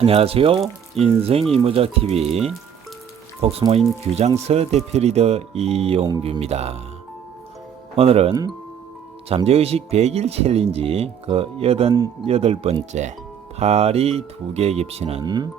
안녕하세요. 인생 이 모자 TV 복수모임 규장서 대표 리더 이용규입니다. 오늘은 잠재의식 100일 챌린지 그 88번째 파리 두개 겹치는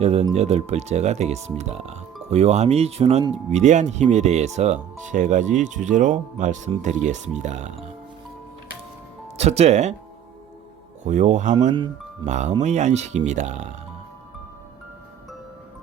88번째가 되겠습니다. 고요함이 주는 위대한 힘에 대해서 세 가지 주제로 말씀드리겠습니다. 첫째, 고요함은 마음의 안식입니다.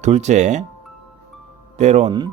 둘째, 때론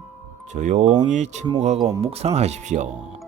조용히 침묵하고 묵상하십시오.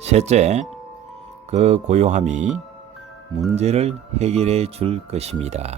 셋째, 그 고요함이 문제를 해결해 줄 것입니다.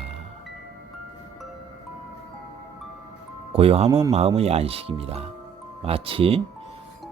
고요함은 마음의 안식입니다. 마치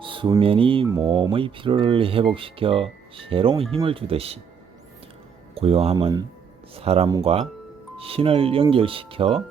수면이 몸의 피로를 회복시켜 새로운 힘을 주듯이 고요함은 사람과 신을 연결시켜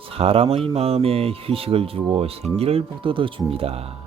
사람의 마음에 휴식을 주고 생기를 북돋워 줍니다.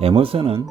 에머슨은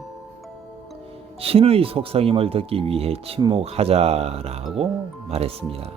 신의 속삭임을 듣기 위해 침묵하자라고 말했습니다.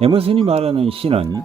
에머슨이 말하는 신은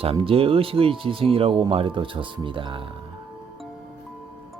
잠재의식의 지성이라고 말해도 좋습니다.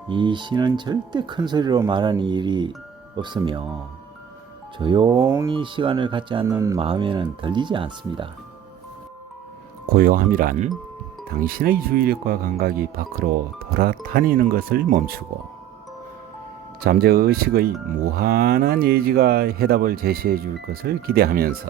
이 신은 절대 큰 소리로 말하는 일이 없으며 조용히 시간을 갖지 않는 마음에는 들리지 않습니다. 고요함이란 당신의 주의력과 감각이 밖으로 돌아다니는 것을 멈추고 잠재의식의 무한한 예지가 해답을 제시해 줄 것을 기대하면서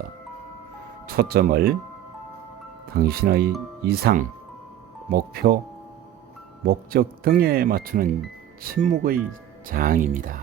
초점을 당신의 이상, 목표, 목적 등에 맞추는 침묵의 장입니다.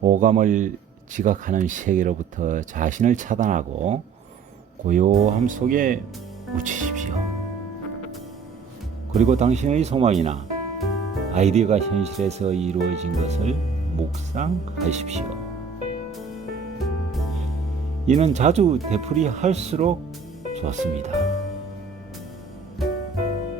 오감을 지각하는 세계로부터 자신을 차단하고 고요함 속에 묻히십시오. 그리고 당신의 소망이나 아이디어가 현실에서 이루어진 것을 묵상하십시오. 이는 자주 되풀이할수록 좋습니다.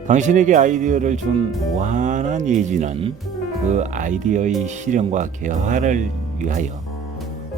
당신에게 아이디어를 준 무한한 예지는 그 아이디어의 실현과 개화를 위하여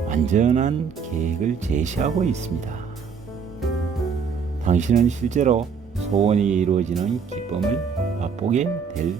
완전한 계획을 제시하고 있습니다. 당신은 실제로 소원이 이루어지는 기쁨을 맛보게 될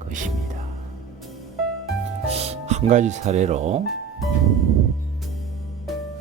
것입니다. 한 가지 사례로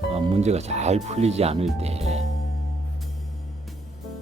어, 문제가 잘 풀리지 않을 때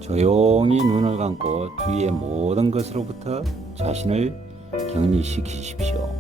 조용히 눈을 감고 주위의 모든 것으로부터 자신을 격리시키십시오.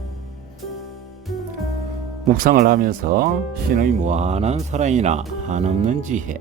묵상을 하면서 신의 무한한 사랑이나 한없는 지혜,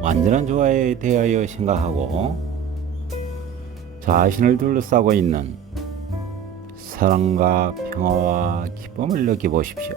완전한 조화에 대하여 생각하고 자신을 둘러싸고 있는 사랑과 평화와 기쁨을 느껴보십시오.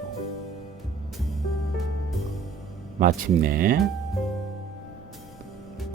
마침내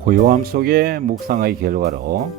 고요함 속의 묵상의 결과로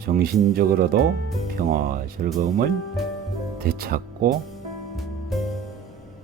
정신적으로도 평화와 즐거움을 되찾고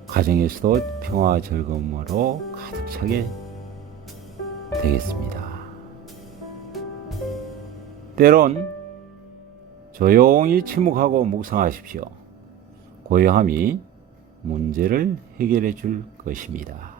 가정에서도 평화와 즐거움으로 가득 차게 되겠습니다. 때론 조용히 침묵하고 묵상하십시오. 고요함이 문제를 해결해 줄 것입니다.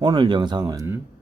오늘 영상은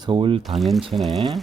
서울 당연천의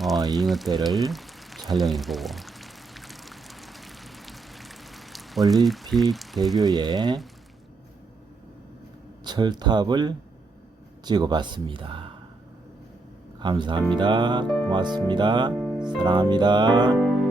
어, 잉어대를 촬영해보고 올림픽 대교의 철탑을 찍어봤습니다. 감사합니다. 고맙습니다. 사랑합니다.